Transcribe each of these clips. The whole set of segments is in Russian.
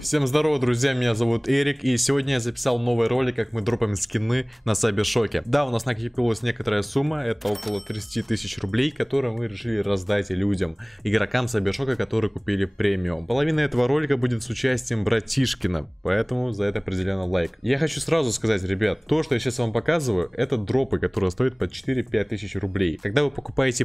Всем здорово, друзья, меня зовут Эрик, и сегодня я записал новый ролик, как мы дропаем скины на Сайбершоке. Да, у нас накопилась некоторая сумма, это около 30 тысяч рублей, которые мы решили раздать людям, игрокам Сайбершока, которые купили премиум. Половина этого ролика будет с участием братишкина, поэтому за это определенно лайк. Я хочу сразу сказать, ребят, то, что я сейчас вам показываю, это дропы, которые стоят по 4-5 тысяч рублей. Когда вы покупаете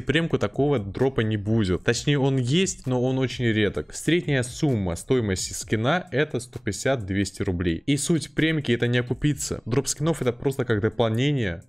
премку, такого дропа не будет. Точнее, он есть, но он очень редок. Средняя сумма стоимости скина это 150-200 рублей. И суть премки это не окупиться. Дроп скинов это просто как дополнение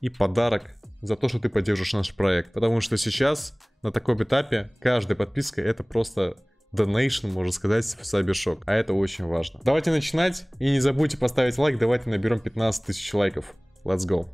и подарок за то, что ты поддержишь наш проект. Потому что сейчас на таком этапе каждая подписка это просто donation, можно сказать, в Cybershock. А это очень важно. Давайте начинать. И не забудьте поставить лайк. Давайте наберем 15 тысяч лайков. Let's go.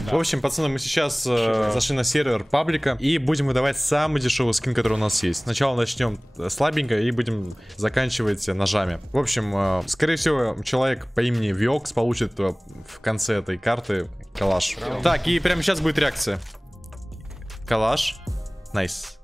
Да. В общем, пацаны, мы сейчас э, зашли на сервер паблика и будем выдавать самый дешевый скин, который у нас есть. Сначала начнем э, слабенько и будем заканчивать ножами. В общем, э, скорее всего, человек по имени Виокс получит э, в конце этой карты калаш. Так, и прямо сейчас будет реакция. Калаш. Nice.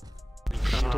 Что?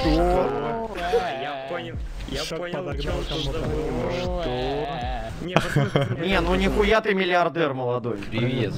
Что? Я понял. Я понял, что? Не, ну нихуя ты миллиардер молодой. Привет.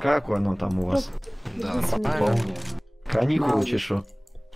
Как оно там у вас? Да, нормально. Каникулы чешу.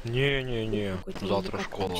Не-не-не, завтра школа.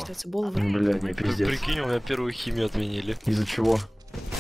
Бля, не пиздец. Прикинь, у меня первую химию отменили. Из-за чего?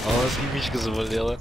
А у нас химичка заболела.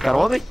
Короной?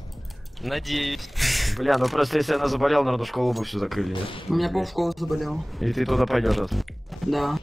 Надеюсь. Бля, ну просто если она заболела, наверное, школу бы всю закрыли, нет? У меня полшколы заболел. И ты туда пойдешь? Да.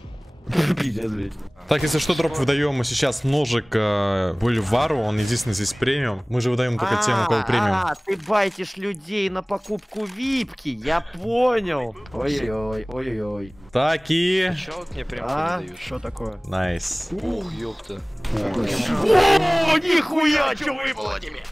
Пиздец, блядь. Так, если что, drop выдаем сейчас ножик э, Бульвару, он единственный здесь премиум. Мы же выдаем только тем, у кого премиум. А, ты байтишь людей на покупку випки, я понял. Ой-ой-ой, ой-ой-ой. Так и... Чё вот мне прям А, что такое? Nice. Ух, ёпта. О, нихуя, чё выпало тебе?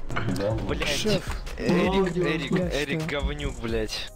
Блять. Эрик, Эрик, Эрик говнюк, блять.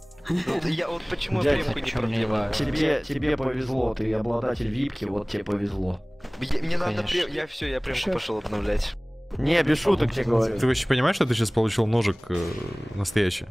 Я вот почему я премку не продлеваю. Тебе, тебе повезло, ты обладатель випки, вот тебе повезло. Мне надо прем... Я все, я премку пошел обновлять. Не, без шуток тебе говорю. Ты вообще понимаешь, что ты сейчас получил ножик э, настоящий?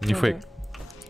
Не Ну фейк.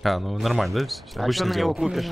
А, ну нормально, да? Всё, А что на него купишь?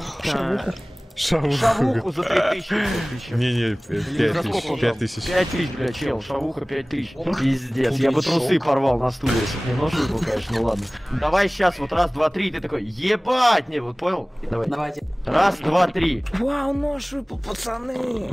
Шавуху. Шавуху за 3000 тысяч. Не-не, Или за 5 сколько тысяч. он 5 там? тысяч. 5 тысяч, бля, чел, шавуха 5 тысяч. Пиздец, я бы трусы порвал на стуле, если бы не нож выпал, конечно, ну ладно. Давай сейчас, вот раз, два, три, ты такой, ебать, не, вот понял? Давай. Давайте. Раз, два, три. Вау, нож выпал, пацаны.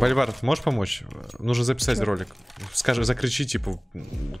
Боливар, можешь помочь? Нужно записать ролик. Скажи, закричи, типа,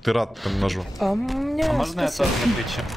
ты рад этому ножу. А меня... А можно я тоже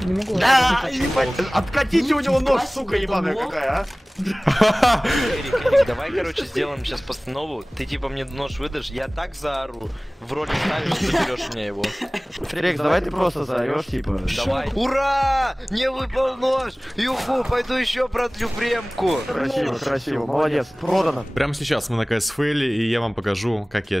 Не могу. Да, ебать, откатите у него нож, сука ебаная какая, а? Эрик, Эрик, давай, короче, сделаем сейчас постанову. Ты типа мне нож выдашь, я так заору. В роли ставишь, заберешь у меня его. Фрекс, давай ты просто заорешь, типа. Давай. Ура! Не выпал нож! Юху, пойду еще продлю премку. Красиво, красиво, молодец, продано. Прямо сейчас мы на КСФЛ, и я вам покажу, как я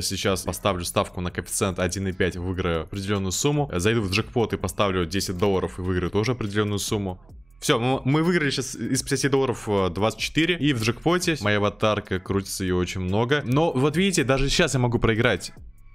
сейчас поставлю ставку на коэффициент 1.5, выиграю определенную сумму. Зайду в джекпот и поставлю 10 долларов и выиграю тоже определенную сумму. Все, мы выиграли сейчас из 50 долларов э, 24, и в джекпоте моя аватарка крутится ее очень много. Но вот видите, даже сейчас я могу проиграть.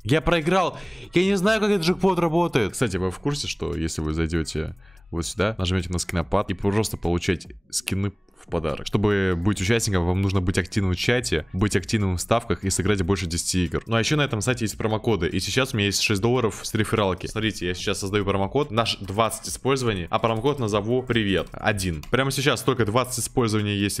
Я проиграл. Я не знаю, как этот джекпот работает. Кстати, вы в курсе, что если вы зайдете вот сюда, нажмете на скинопад и просто получаете скины в подарок. Чтобы быть участником, вам нужно быть активным в чате, быть активным в ставках и сыграть больше 10 игр. Ну а еще на этом сайте есть промокоды. И сейчас у меня есть 6 долларов с рефералки. Смотрите, я сейчас создаю промокод, наш 20 использований, а промокод назову привет. Один. Прямо сейчас только 20 использований есть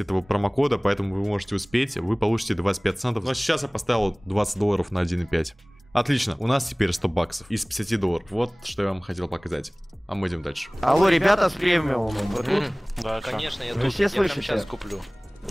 этого промокода, поэтому вы можете успеть, вы получите 25 центов. Но сейчас я поставил 20 долларов на 1.5. Отлично, у нас теперь 100 баксов из 50 долларов. Вот что я вам хотел показать. А мы идем дальше. Алло, ребята с премиумом, вы тут? Да, конечно, я тут все я прям слышите? сейчас куплю.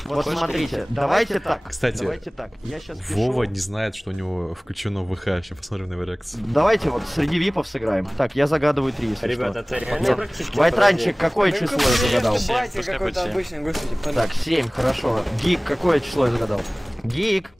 Вот смотрите, давайте так. Кстати, давайте так. Я сейчас Вова не знает, что у него включено ВХ. Сейчас посмотрим на его реакцию. Давайте вот среди випов сыграем. Так, я загадываю три, если Ребята, что. это реально Нет. практически Вайтранчик, какое число я загадал? Батя какой-то обычный, господи, Так, 7, хорошо. Гик, какое число я загадал? Гик.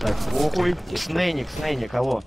Так, похуй. Снейник, снейник, алло.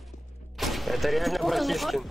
Это реально братишкин.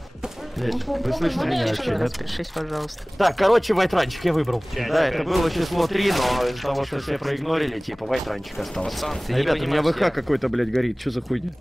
Блять, вы слышите меня вообще, нет? Распишись, пожалуйста. Так, короче, вайтранчик я выбрал. Да, это было число 3, но из-за того, что все проигнорили, типа, вайтранчик остался. Ребята, у меня ВХ я- какой-то, блядь, горит. Что за хуйня?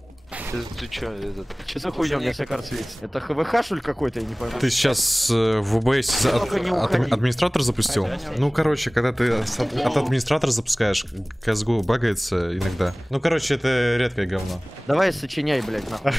Ты, ты чё, этот... Что за хуйня у меня вся карта светится? Это ХВХ, что ли, какой-то, я не пойму. Ты сейчас э, в от- уходи. администратор запустил? Ну, короче, когда ты от, от администратора запускаешь, CSGO багается иногда. Ну, короче, это редкое говно. Давай сочиняй, блядь, нахуй.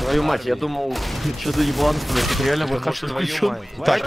Твою мать, я думал, что за ебланство, это реально ВХ что твою мать. Так!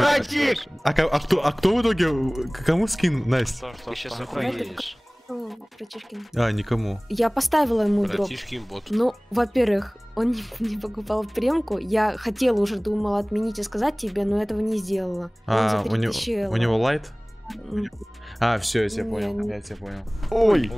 А, а кто, а кто в итоге, кому скин, Настя? Ты сейчас охуеешь. Братишкин. А, никому. Я поставила ему дроп. Братишкин бот. Ну, во-первых, он не, не покупал премку. Я хотела уже, думала, отменить и сказать тебе, но этого не сделала. А, у него, 3000 у него лайт? А, все, я тебя понял, не. я тебя понял. Ой!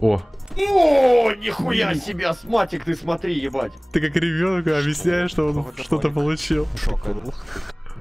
О, О, нихуя себе, астматик, ты смотри, ебать. ты как ребенку объясняешь, что он что-то получил.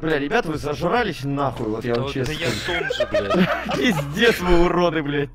Бля, ребят, вы зажрались нахуй, вот я Да вам честно. я сом же, блядь. Пиздец вы уроды, блядь.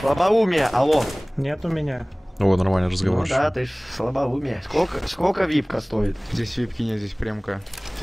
Слабоумие, алло. Нет у меня. О, нормальный Ну разговор. да, ты ж слабоумие. Сколько, сколько випка стоит? Здесь випки нет, здесь премка.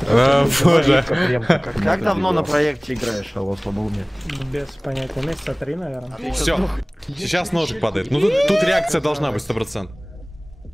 А, боже. Випка, премка. Как, давно на проекте играешь, алло, слабоумие? Без понятия. Месяца три, наверное. Все, сейчас ножик падает. Ну тут, тут реакция должна быть 100%.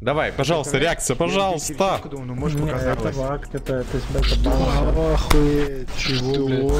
Давай, пожалуйста, реакция, пожалуйста. Ну может Не, это показалось. баг, это, это с бета Охуеть, чего,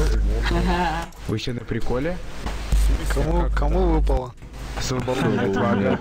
Вы еще на приколе? Кому, кому выпало? Слабоумие.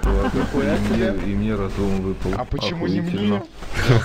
И мне разум выпал. А почему не мне?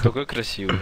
Такой красивый.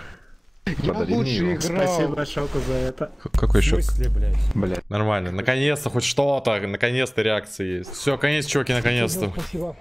Я лучше играл. Спасибо Шоку за это. Какой блядь? Блять. Нормально. Наконец-то хоть что-то. Наконец-то реакция есть. Все, конец, чуваки, наконец-то. Спасибо.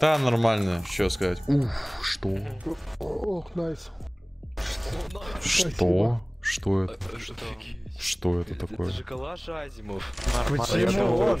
Да, нормально. Что сказать? Что? Ох, найс. Что? Что это? Что? Что это такое? Это же коллаж Азимов. Почему?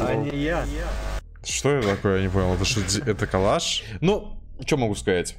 А не я. Что это такое? Я не понял. Это что, это коллаж? Ну, что могу сказать?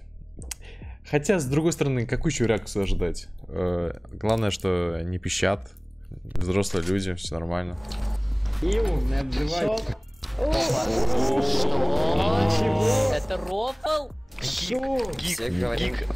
Хотя, с другой стороны, какую еще реакцию ожидать? Э, главное, что не пищат. Взрослые люди, все нормально. Это рофл? Гик, гик.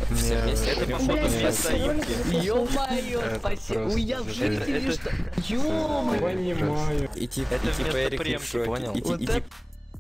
Это походу вместо юбки. Ё-моё, спасибо. Ой, я в жизни не что... Ё-моё. Это вместо премки, понял? Вот это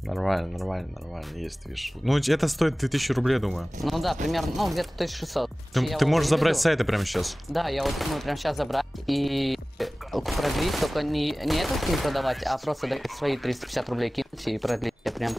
Нормально, нормально, нормально, есть, видишь. Ну, это стоит 2000 рублей, думаю. Ну да, примерно, ну где-то 1600. Ты, Я ты вот можешь забрать выберу. с сайта прямо сейчас. Да, я вот думаю прямо сейчас забрать и э, продлить, только не, не этот skin продавать, а просто свои 350 рублей кинуть и продлить я прям.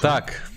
Так,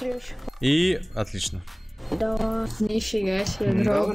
Серёж. и отлично. Да, нифига себе, drop.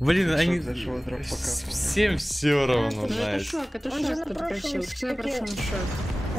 Блин, они... Зашел drop пока. Всем все равно, Nice. это Он же на прошлом сервере-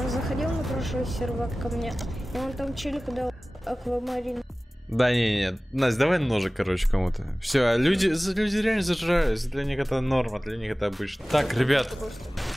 Он заходил на прошлый сервак ко мне, и он там челику дал аквамарин. Да не, не, Настя, давай ножик, короче, кому-то. Все, люди, за- люди реально зажираются, для них это норма, для них это обычно. Так, ребят,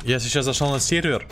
я сейчас зашел на сервер,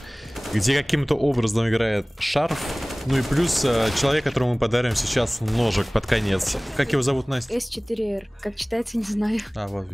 где каким-то образом играет шарф, ну и плюс э, человек, которому мы подарим сейчас ножик под конец. Как его зовут, Настя? S4R. Как читается, не знаю. А, вот,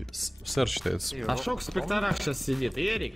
сэр читается. А Шок в спекторах сейчас сидит. Эрик,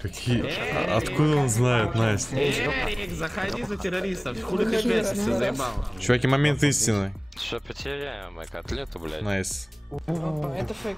Какие... а- Откуда он знает, Настя? Эрик, заходи за террористов. Хули ты шведся, заебал. Чуваки, момент истины. Что, потеряем мы котлету, блядь? Nice. Это фейк.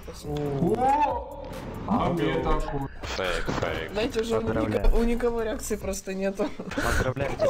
Фейк, фейк. Знаете, уже у, никого реакции просто нету. Поздравляю тебя.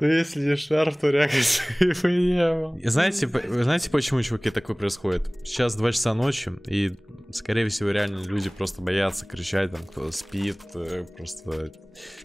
Ну, если не шарф, то. И Знаете, знаете, почему, чуваки, такое происходит? Сейчас 2 часа ночи, и, скорее всего, реально люди просто боятся кричать, там, кто спит, э, просто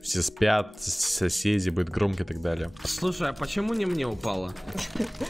все спят, соседи, будет громко и так далее. Слушай, а почему не мне упало?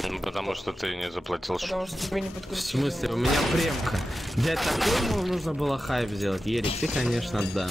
Ну, потому что ты не заплатил Потому что тебе не В смысле, у меня премка. Дядь, такой нужно было хайп сделать. Ерик, ты, конечно, да.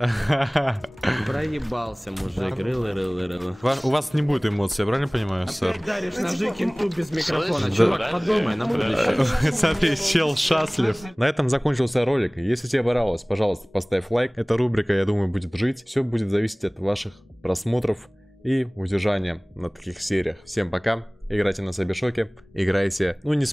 Проебался, мужик. Рыл, рыл, рыл. У вас не будет эмоций, я правильно понимаю, сэр? Опять даришь ножи кенту без микрофона. Чувак, подумай на будущее. Смотри, чел счастлив. На этом закончился ролик. Если тебе понравилось, пожалуйста, поставь лайк. Эта рубрика, я думаю, будет жить. Все будет зависеть от ваших просмотров и удержания на таких сериях. Всем пока. Играйте на Сабишоке. Играйте, ну не с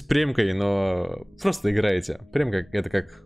премкой, но просто играйте. Премка это как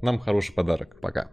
нам хороший подарок. Пока.